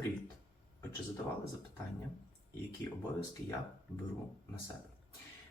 Привіт! Ви задавали запитання, які обов'язки я беру на себе?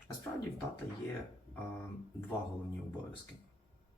Насправді в тата є е, два головні обов'язки.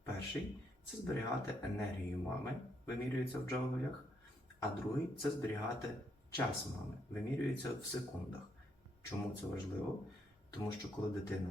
Перший це зберігати енергію мами, вимірюється в джоулях, а другий це зберігати час мами, вимірюється в секундах. Чому це важливо? Тому що коли дитина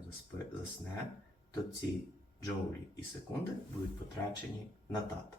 засне, то ці джоулі і секунди будуть потрачені на тата.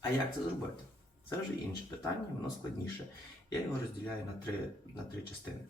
А як це зробити? Це вже інше питання, воно складніше. Я його розділяю на три, на три частини.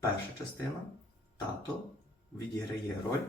Перша частина тато відіграє роль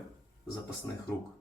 запасних рук.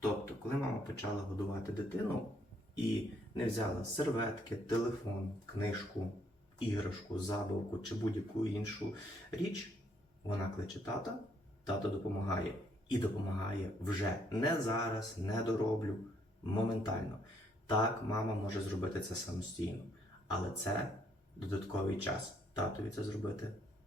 Тобто, коли мама почала годувати дитину і не взяла серветки, телефон, книжку, іграшку, забавку чи будь-яку іншу річ, вона кличе тата, тато допомагає. І допомагає вже не зараз, не дороблю, моментально. Так, мама може зробити це самостійно, але це додатковий час. Татові це зробити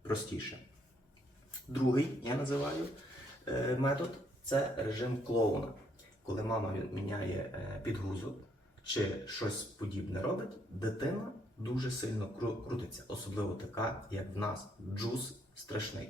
простіше. Другий я називаю е, метод це режим клоуна. Коли мама міняє е, підгузок чи щось подібне робить, дитина дуже сильно крутиться, особливо така, як в нас, джуз страшний.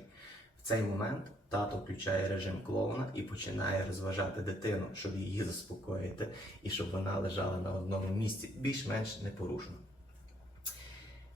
В цей момент тато включає режим клоуна і починає розважати дитину, щоб її заспокоїти і щоб вона лежала на одному місці, більш-менш непорушно.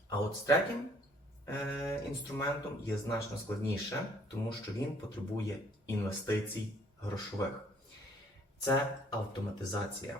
А от з третім е, інструментом є значно складніше, тому що він потребує інвестицій грошових. Це автоматизація.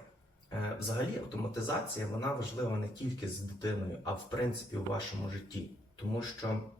Е, Взагалі, автоматизація вона важлива не тільки з дитиною, а в принципі у вашому житті, тому що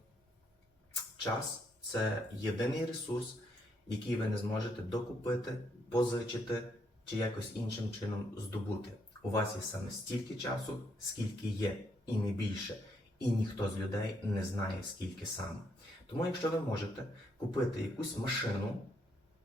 час це єдиний ресурс, який ви не зможете докупити, позичити чи якось іншим чином здобути. У вас є саме стільки часу, скільки є, і не більше. І ніхто з людей не знає, скільки саме. Тому, якщо ви можете купити якусь машину,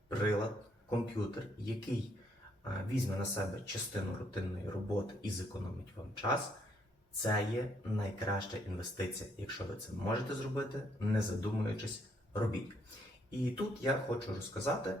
прилад, комп'ютер, який візьме на себе частину рутинної роботи і зекономить вам час, це є найкраща інвестиція. Якщо ви це можете зробити, не задумуючись, робіть. І тут я хочу розказати,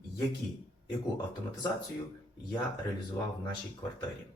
які, яку автоматизацію я реалізував в нашій квартирі.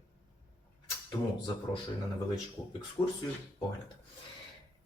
Тому запрошую на невеличку екскурсію, огляд.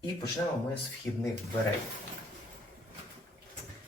І почнемо ми з вхідних дверей.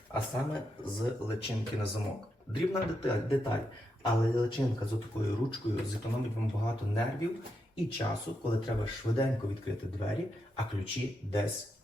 А саме з личинки на замок. Дрібна деталь, деталь, але личинка з такою ручкою зекономить вам багато нервів і часу, коли треба швиденько відкрити двері, а ключі десь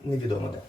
невідомо де.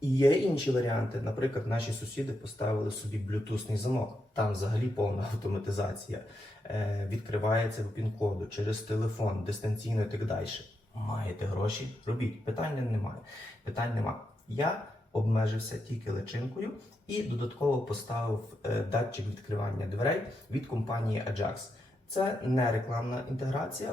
І є інші варіанти. Наприклад, наші сусіди поставили собі блютусний замок. Там взагалі повна автоматизація. Е, відкривається по пін-коду через телефон, дистанційно і так далі. Маєте гроші, робіть. Питання немає. Питань нема. Я обмежився тільки личинкою і додатково поставив е, датчик відкривання дверей від компанії Ajax. Це не рекламна інтеграція,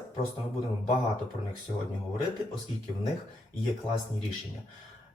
просто ми будемо багато про них сьогодні говорити, оскільки в них є класні рішення.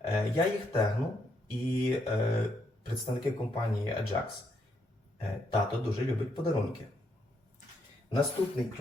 Е, Я їх тегну, і е, представники компанії Ajax. Е, Тато дуже любить подарунки. Наступний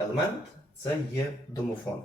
елемент це є домофон.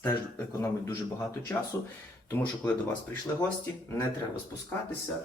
Теж економить дуже багато часу, тому що коли до вас прийшли гості, не треба спускатися,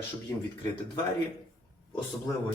щоб їм відкрити двері. Особливо,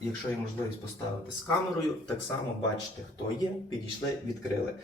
якщо є можливість поставити з камерою, так само бачите, хто є, підійшли, відкрили.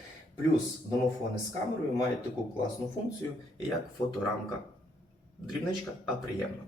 Плюс домофони з камерою мають таку класну функцію, як фоторамка. Дрібничка, а приємно.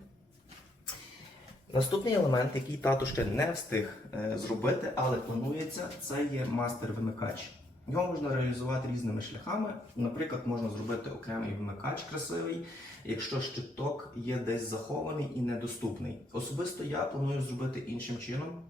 Наступний елемент, який тато ще не встиг е, зробити, але планується, це є мастер-вимикач. Його можна реалізувати різними шляхами. Наприклад, можна зробити окремий вимикач красивий, якщо щиток є десь захований і недоступний. Особисто я планую зробити іншим чином.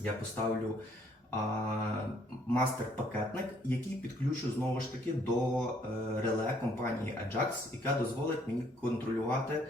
Я поставлю мастер-пакетник, який підключу знову ж таки до е, реле компанії Ajax, яка дозволить мені контролювати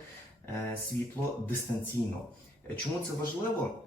е, світло дистанційно. Е, Чому це важливо?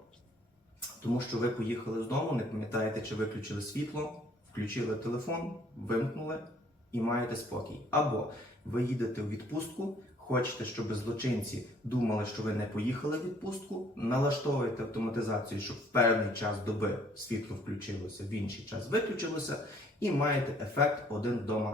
Тому що ви поїхали з дому, не пам'ятаєте, чи виключили світло, включили телефон, вимкнули і маєте спокій. Або ви їдете у відпустку, хочете, щоб злочинці думали, що ви не поїхали в відпустку, налаштовуєте автоматизацію, щоб в певний час доби світло включилося, в інший час виключилося, і маєте ефект один вдома.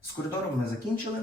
З коридором ми закінчили.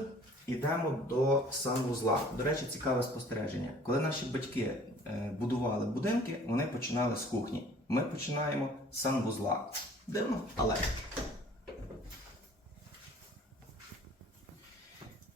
Йдемо до санвузла. До речі, цікаве спостереження. Коли наші батьки е, будували будинки, вони починали з кухні. Ми починаємо з санвузла. Дивно, але.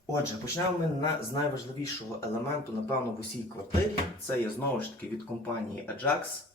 Отже, почнемо ми на, з найважливішого елементу, напевно, в усій квартирі. Це є знову ж таки від компанії Ajax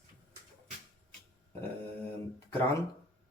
е, кран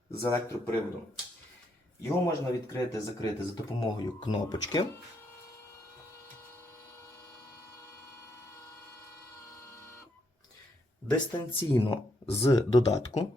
з електроприводом. Його можна відкрити, закрити за допомогою кнопочки. Дистанційно з додатку.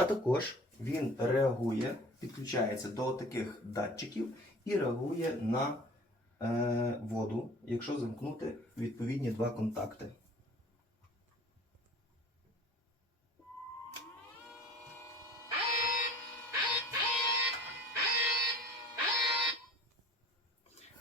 А також він реагує, підключається до таких датчиків і реагує на е, воду, якщо замкнути відповідні два контакти.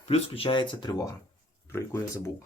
Плюс включається тривога, про яку я забув.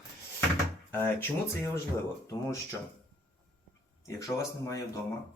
Е, чому це є важливо? Тому що якщо вас немає вдома,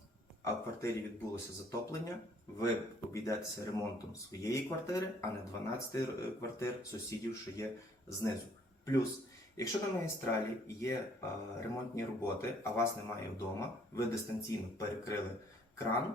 а в квартирі відбулося затоплення, ви обійдетеся ремонтом своєї квартири, а не 12 е, квартир сусідів, що є знизу. Плюс, якщо на магістралі є ремонтні роботи, а вас немає вдома, ви дистанційно перекрили кран,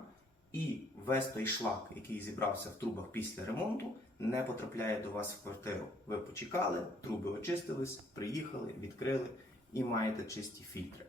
і весь той шлак, який зібрався в трубах після ремонту, не потрапляє до вас в квартиру. Ви почекали, труби очистились, приїхали, відкрили і маєте чисті фільтри.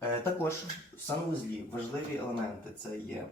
Е, Також в санвузлі важливі елементи це є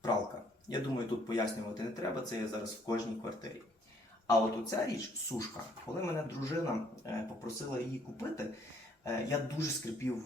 пралка. Я думаю, тут пояснювати не треба, це є зараз в кожній квартирі. А от оця річ сушка, коли мене дружина е, попросила її купити, е, я дуже скрипів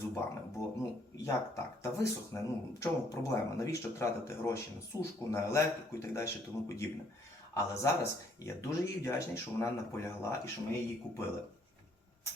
зубами. Бо ну як так? Та висохне, ну в чому проблема? Навіщо тратити гроші на сушку, на електрику і так далі, тому подібне. Але зараз я дуже їй вдячний, що вона наполягла і що ми її купили.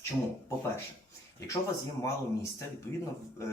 Чому? По-перше, якщо у вас є мало місця, відповідно е,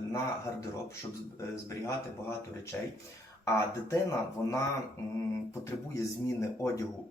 на гардероб, щоб е, зберігати багато речей, а дитина вона потребує зміни одягу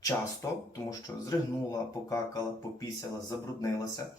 часто, тому що зригнула, покакала, попісяла, забруднилася.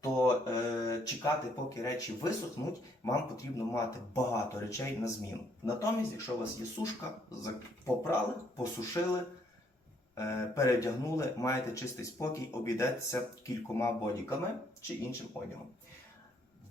То е, чекати, поки речі висохнуть, вам потрібно мати багато речей на зміну. Натомість, якщо у вас є сушка, попрали, посушили, перевдягнули, маєте чистий спокій, обійдетеся кількома бодіками чи іншим одягом.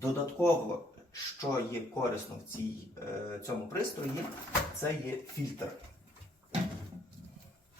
Додатково, що є корисно в цій, е, цьому пристрої, це є фільтр.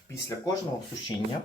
Після кожного сушіння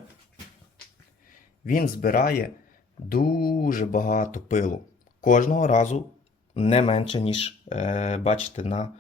він збирає дуже багато пилу. Кожного разу не менше, ніж е, бачите, на,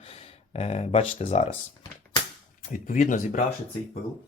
е, бачите зараз. Відповідно, зібравши цей пил,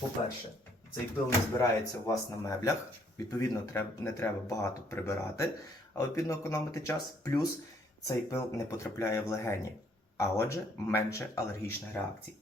по-перше, цей пил не збирається у вас на меблях, відповідно, не треба багато прибирати, а відповідно економити час. Плюс цей пил не потрапляє в легені, а отже, менше алергічних реакцій.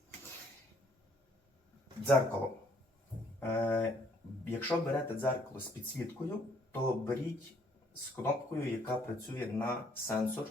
Дзеркало. Е, якщо берете дзеркало з підсвіткою, то беріть з кнопкою, яка працює на сенсор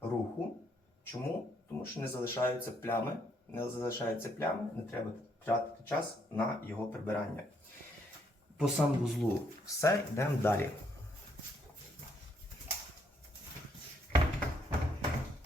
руху. Чому? Тому що не залишаються плями, не залишаються плями, не треба тратити час на його прибирання. По санвузлу все, йдемо далі.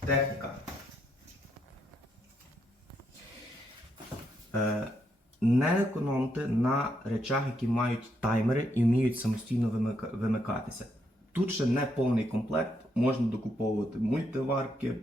Техніка. Е, не економте на речах, які мають таймери і вміють самостійно вимикатися. Тут ще не повний комплект, можна докуповувати мультиварки,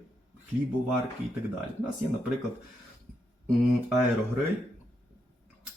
хлібоварки і так далі. У нас є, наприклад, аерогриль.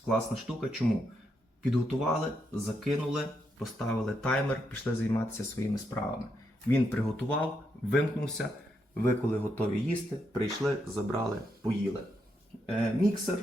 Класна штука. Чому? Підготували, закинули, поставили таймер, пішли займатися своїми справами. Він приготував, вимкнувся. Ви, коли готові їсти, прийшли, забрали, поїли. Е, міксер.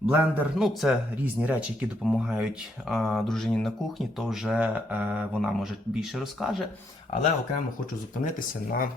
Блендер, ну це різні речі, які допомагають а, дружині на кухні, то вже е, вона може більше розкаже. Але окремо хочу зупинитися на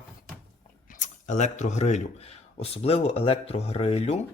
електрогрилю. Особливо електрогрилю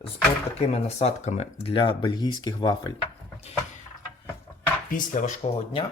з от такими насадками для бельгійських вафель. Після важкого дня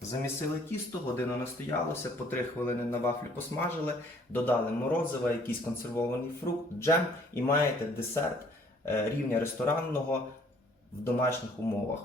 замісили тісто, годину настоялося, по 3 хвилини на вафлі посмажили, додали морозива, якийсь консервований фрукт, джем і маєте десерт е, рівня ресторанного в домашніх умовах.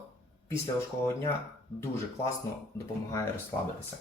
Після важкого дня дуже класно допомагає розслабитися.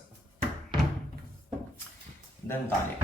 Йдемо далі.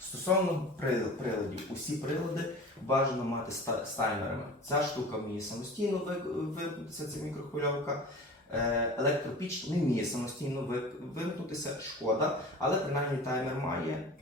Стосовно приладів, усі прилади бажано мати з таймерами. Ця штука вміє самостійно ви- вимкнутися, це мікрохвильовка. Е, Електропіч не вміє самостійно ви- вимкнутися, шкода, але принаймні таймер має.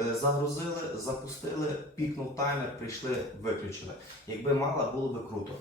Е, Загрузили, запустили, пікнув таймер, прийшли, виключили. Якби мала, було би круто.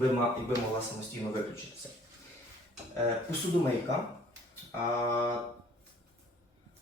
Якби, могла самостійно виключитися. Е, Посудомийка.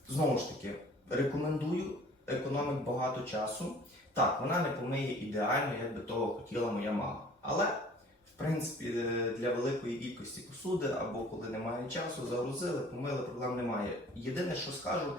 Знову ж таки, рекомендую, економить багато часу. Так, вона не помиє ідеально, як би того хотіла моя мама. Але, в принципі, е, для великої кількості посуди або коли немає часу, загрузили, помили, проблем немає. Єдине, що скажу,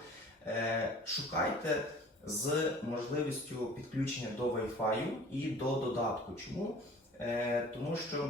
е, шукайте з можливістю підключення до Wi-Fi і до додатку. Чому? Е, Тому що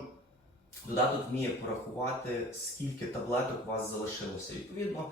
додаток вміє порахувати, скільки таблеток у вас залишилося. Відповідно,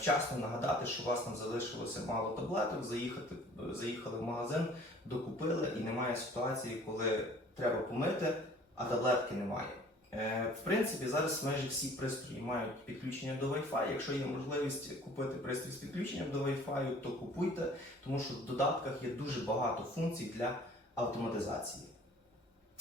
вчасно нагадати, що у вас там залишилося мало таблеток, заїхати, заїхали в магазин, докупили, і немає ситуації, коли треба помити, а таблетки немає. Е, В принципі, зараз майже всі пристрої мають підключення до Wi-Fi. Якщо є можливість купити пристрій з підключенням до Wi-Fi, то купуйте, тому що в додатках є дуже багато функцій для автоматизації.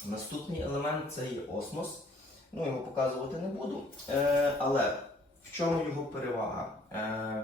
Наступний елемент це є осмос. Ну, його показувати не буду. Е, але в чому його перевага? Е,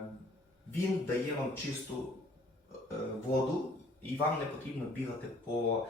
він дає вам чисту е, воду, і вам не потрібно бігати по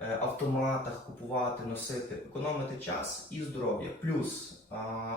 е, автоматах, купувати, носити, економити час і здоров'я. Плюс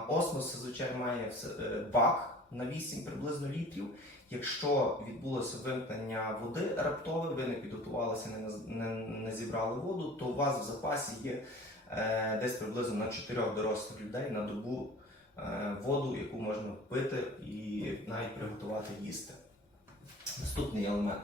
осмос зазвичай має бак на 8 приблизно літрів. Якщо відбулося вимкнення води раптове, ви не підготувалися, не, не, не зібрали воду, то у вас в запасі є е, десь приблизно на 4 дорослих людей на добу воду, яку можна пити і навіть приготувати їсти. Наступний елемент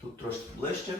тут трошки ближче.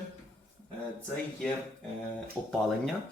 Е, Це є е, опалення.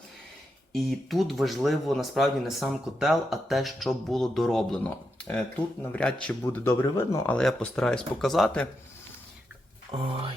І тут важливо насправді не сам котел, а те, що було дороблено. Е, Тут навряд чи буде добре видно, але я постараюсь показати.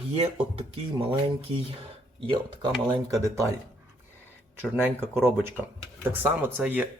Є от такий маленький, є от така маленька деталь. Чорненька коробочка. Так само це є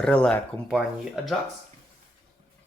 реле компанії Ajax.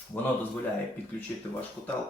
Воно дозволяє підключити ваш котел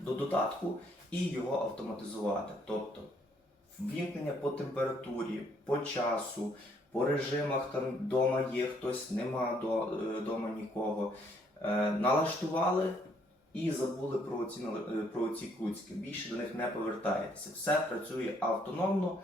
до додатку і його автоматизувати. Тобто ввімкнення по температурі, по часу, по режимах там вдома є хтось, нема до, е, нікого. Е, налаштували і забули про ці, е, про ці куцьки. Більше до них не повертаєтеся. Все працює автономно.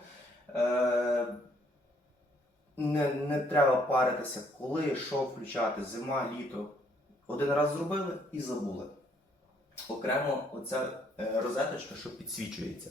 Не, не треба паритися, коли що включати, зима, літо. Один раз зробили і забули. Окремо оця е, розеточка, що підсвічується.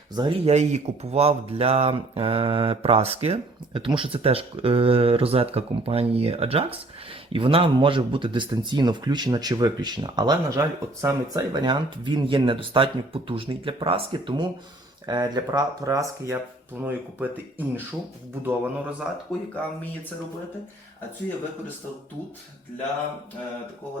Взагалі я її купував для е, праски, тому що це теж е, розетка компанії Ajax, і вона може бути дистанційно включена чи виключена. Але, на жаль, от саме цей варіант він є недостатньо потужний для праски, тому для пра- праски я планую купити іншу вбудовану розетку, яка вміє це робити. А цю я використав тут для е, такого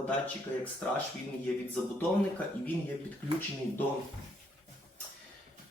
датчика, як страж. Він є від забудовника і він є підключений до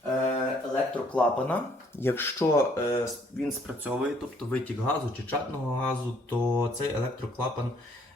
е, електроклапана. Якщо е, він спрацьовує, тобто витік газу чи чатного газу, то цей електроклапан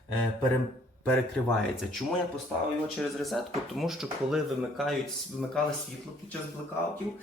е, пере, перекривається. Чому я поставив його через розетку? Тому що коли вимикають, вимикали світло під час блекаутів,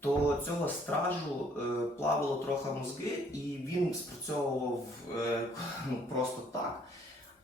то цього стражу е, плавало трохи мозги, і він спрацьовував е, ну, просто так.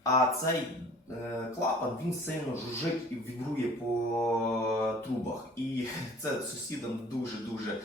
А цей е, клапан він сильно жужжить і вібрує по трубах. І це сусідам дуже-дуже,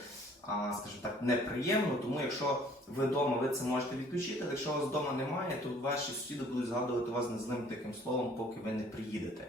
скажімо так, неприємно. Тому якщо ви вдома ви це можете відключити, якщо вас вдома немає, то ваші сусіди будуть згадувати вас незлим таким словом, поки ви не приїдете.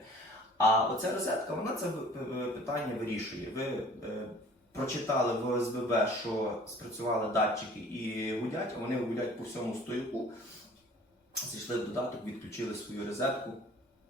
А оця розетка, вона це е, питання вирішує. Ви е, прочитали в ОСББ, що спрацювали датчики і гудять, а вони гудять по всьому стояку. Зайшли в додаток, відключили свою розетку.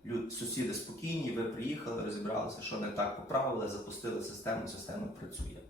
Люд, сусіди спокійні, ви приїхали, розібралися, що не так поправили, запустили систему, система працює.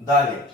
Далі,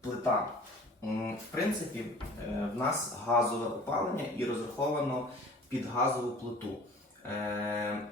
плита. В принципі, е, в нас газове опалення і розраховано під газову плиту. Е,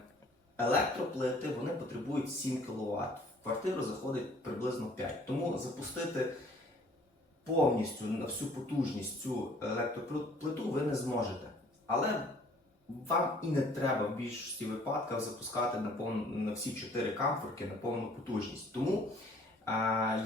Електроплити вони потребують 7 кВт. В квартиру заходить приблизно 5. Тому запустити повністю на всю потужність цю електроплиту ви не зможете. Але вам і не треба в більшості випадків запускати на, повну, на всі чотири камфорки на повну потужність. Тому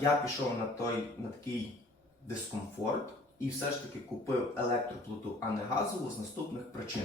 я пішов на той на такий дискомфорт і все ж таки купив електроплиту, а не газову з наступних причин.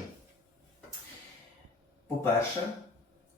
По-перше,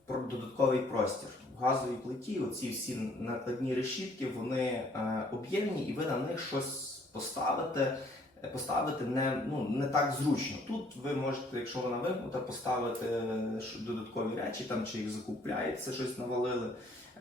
про додатковий простір. В газовій плиті оці всі накладні решітки, вони е, об'ємні, і ви на них щось поставите. е, Поставити не, ну, не так зручно. Тут ви можете, якщо вона вимкнута, поставити е, додаткові речі, там чи їх закупляєте, щось навалили.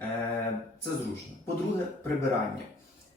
Е, це зручно. По-друге, прибирання.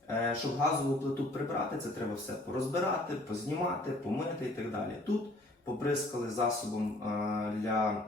Е, щоб газову плиту прибрати, це треба все порозбирати, познімати, помити і так далі. Тут поприскали засобом е, для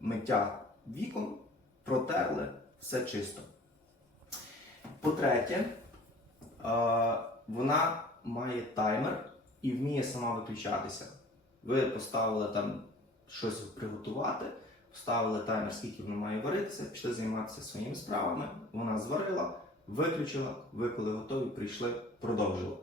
миття вікон, протерли, все чисто. По-третє, вона має таймер і вміє сама виключатися. Ви поставили там щось приготувати, поставили таймер, скільки воно має варитися, пішли займатися своїми справами. Вона зварила, виключила, ви коли готові, прийшли, продовжили.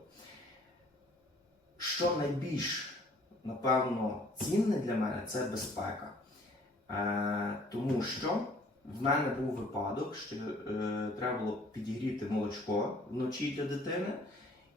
Що найбільш, напевно, цінне для мене це безпека. Е, тому що в мене був випадок, що е, треба було підігріти молочко вночі для дитини,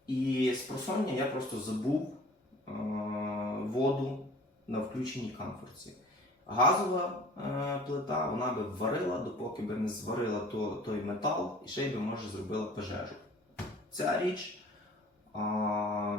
і з просоння я просто забув е, воду на включеній камфорці. Газова е, плита вона би варила, допоки би не зварила то, той метал, і ще й би може зробила пожежу. Ця річ а,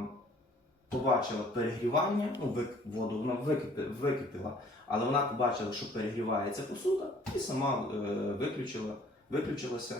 побачила перегрівання, ну, вик, воду вона википи, википіла, але вона побачила, що перегрівається посуда, і сама е, виключила, виключилася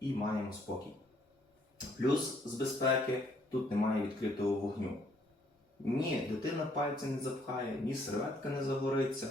і маємо спокій. Плюс з безпеки тут немає відкритого вогню. Ні, дитина пальця не запхає, ні серветка не загориться.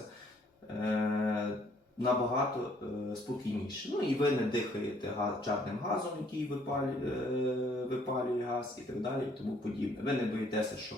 Е, набагато е, спокійніше. Ну і ви не дихаєте газ, чадним газом, який випалює, е, випалює газ, і так далі, і тому подібне. Ви не боїтеся, що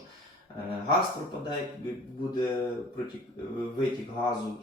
газ пропаде, буде протік, витік газу,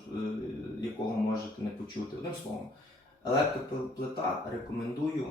якого можете не почути. Одним словом, електроплита рекомендую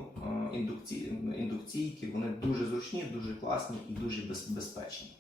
індукційки, вони дуже зручні, дуже класні і дуже безпечні.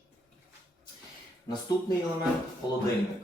Наступний елемент холодильник.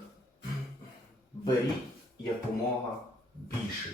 Беріть якомога більший,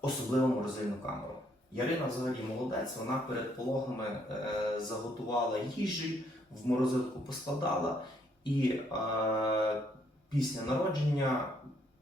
особливо морозильну камеру. Ярина взагалі молодець, вона перед пологами е, заготувала їжі, в морозилку поскладала, і е, після народження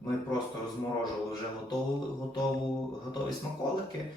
ми просто розморожували вже готову, готову, готові смаколики.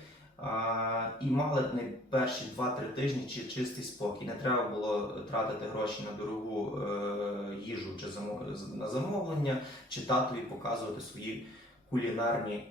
І мали не перші 2-3 тижні чи чистий спокій. Не треба було тратити гроші на дорогу е, їжу чи замо- на замовлення, чи татові показувати свої кулінарні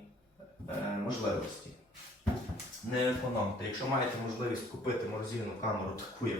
е, можливості. Не економте. Якщо маєте можливість купити морозильну камеру, таку як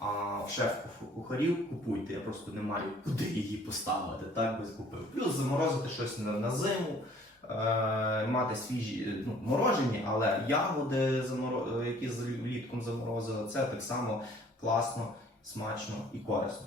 а, в шеф-кухарів, купуйте. Я просто не маю куди її поставити. Так би купив. Плюс заморозити щось на, на зиму. Е, мати свіжі ну, морожені, але ягоди, е, які з влітком заморозили, це так само класно, смачно і корисно.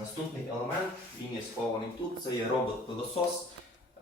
Наступний елемент, він є схований тут, це є робот-пилосос.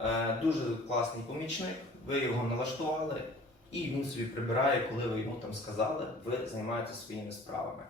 Е, дуже класний помічник. Ви його налаштували, і він собі прибирає, коли ви йому там сказали, ви займаєтеся своїми справами.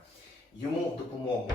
Йому в допомогу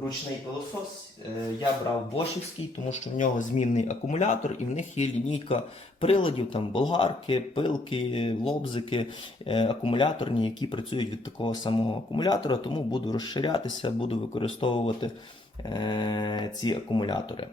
ручний пилосос. Е, Я брав бошівський, тому що в нього змінний акумулятор, і в них є лінійка приладів, там болгарки, пилки, лобзики, е, акумуляторні, які працюють від такого самого акумулятора, тому буду розширятися, буду використовувати е, ці акумулятори.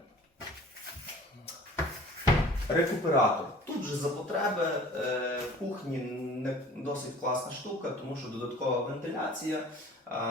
Рекуператор. Тут же за потреби е, в кухні не досить класна штука, тому що додаткова вентиляція,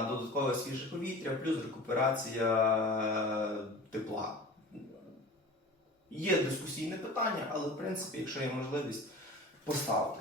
додаткове свіже повітря, плюс рекуперація е, тепла. Є дискусійне питання, але в принципі, якщо є можливість, поставте.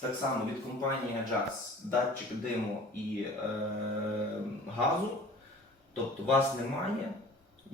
Так само від компанії Ajax датчик диму і е, газу. Тобто вас немає.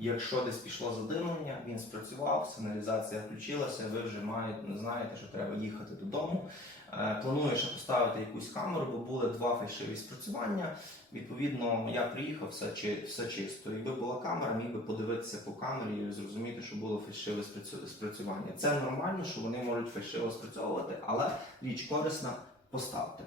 Якщо десь пішло задимлення, він спрацював, сигналізація включилася, ви вже маєте, знаєте, що треба їхати додому. Е, Планую ще поставити якусь камеру, бо були два фальшиві спрацювання. Відповідно, я приїхав, все, чи, все чисто. Якби була камера, міг би подивитися по камері і зрозуміти, що було фальшиве спрацювання. Це нормально, що вони можуть фальшиво спрацьовувати, але річ корисна, поставте.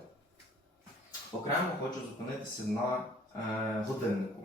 Окремо хочу зупинитися на е, годиннику.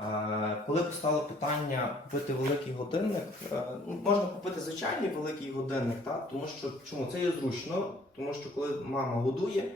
Е, Коли постало питання купити великий годинник, е, ну, можна купити звичайний великий годинник, так? тому що чому це є зручно, тому що коли мама годує,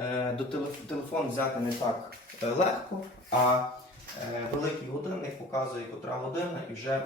е, до телефон взяти не так легко, а великий годинник показує котра година і вже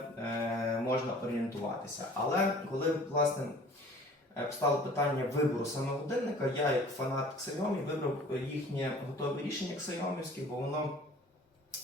можна орієнтуватися. Але коли власне е, стало питання вибору саме годинника, я як фанат Xiaomi вибрав їхнє готове рішення Xiaomi, бо воно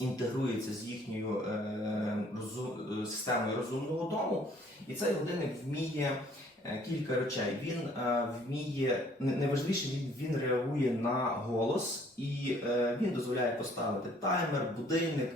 інтегрується з їхньою е, розу- е, системою розумного дому. І цей годинник вміє е, кілька речей. Він е, вміє найважливіше, він, він реагує на голос і е, він дозволяє поставити таймер, будильник.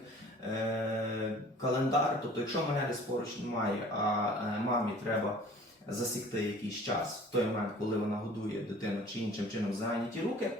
е, Календар, тобто, якщо мене десь поруч немає, а мамі треба засікти якийсь час в той момент, коли вона годує дитину чи іншим чином зайняті руки,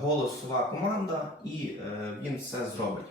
голосова команда, і е, він все зробить.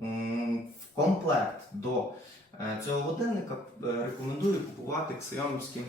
В комплект до е, цього годинника е, рекомендую купувати ксайомівські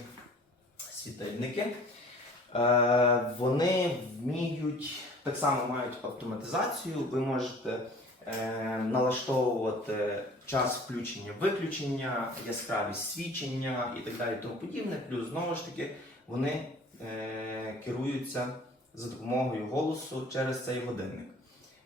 світильники. Е, Вони вміють, так само мають автоматизацію. Ви можете е, налаштовувати час включення-виключення, яскравість свічення і так далі. Тому подібне. Плюс знову ж таки вони е, керуються за допомогою голосу через цей годинник.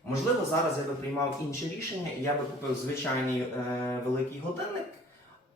Можливо, зараз я би приймав інше рішення, і я би купив звичайний е, великий годинник.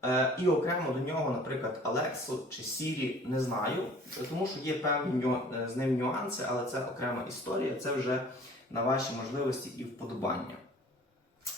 Е, і окремо до нього, наприклад, Alexu чи Siri, не знаю, тому що є певні е, з ним нюанси, але це окрема історія, це вже на ваші можливості і вподобання.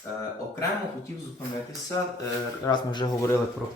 Е, окремо хотів зупинитися, е, раз ми вже говорили про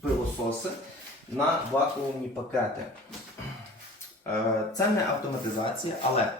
пилососи, на вакуумні пакети. Е, Це не автоматизація, але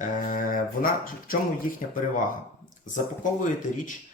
е, вона в чому їхня перевага? Запаковуєте річ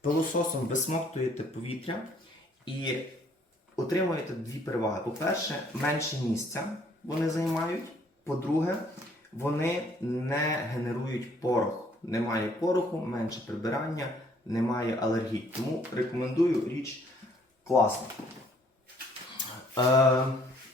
пилососом, висмоктуєте повітря і отримуєте дві переваги. По-перше, менше місця вони займають. По-друге, вони не генерують порох. Немає пороху, менше прибирання, немає алергій. Тому рекомендую річ класна. Е,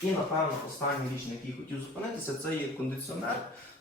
і напевно остання річ, на якій хотів зупинитися, це є кондиціонер.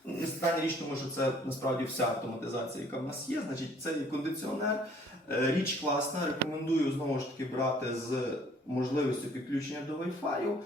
Не остання річ, тому що це насправді вся автоматизація, яка в нас є. Значить, це є кондиціонер. Е, Річ класна. Рекомендую знову ж таки брати з можливістю підключення до Wi-Fi.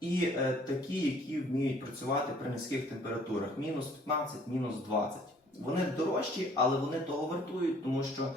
І е, такі, які вміють працювати при низьких температурах, мінус 15, мінус 20. Вони дорожчі, але вони того вартують, тому що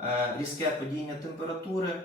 е, різке падіння температури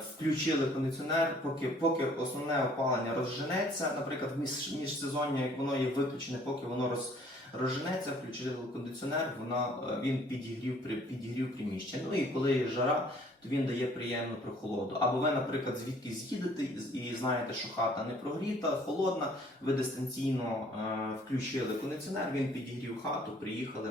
включили кондиціонер, поки, поки основне опалення розженеться, наприклад, між, міжсезоння, як воно є виключене, поки воно роз, розженеться, включили кондиціонер, вона, е, він підігрів, підігрів приміщення. Ну і коли є жара, то він дає приємну прохолоду. Або ви, наприклад, звідкись їдете і- знаєте, що хата не прогріта, холодна, ви дистанційно е, включили кондиціонер, він підігрів хату, приїхали,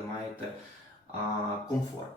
маєте а, комфорт.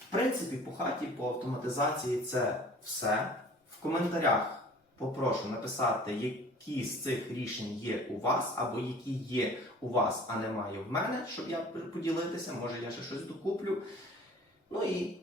В принципі, по хаті, по автоматизації це все. В коментарях попрошу написати, які з цих рішень є у вас, або які є у вас, а немає в мене, щоб я поділитися. Може, я ще щось докуплю. Ну і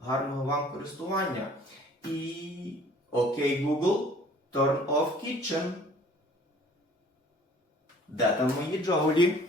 гарного вам користування. І окей, Google, turn off kitchen. Де там мої джоулі?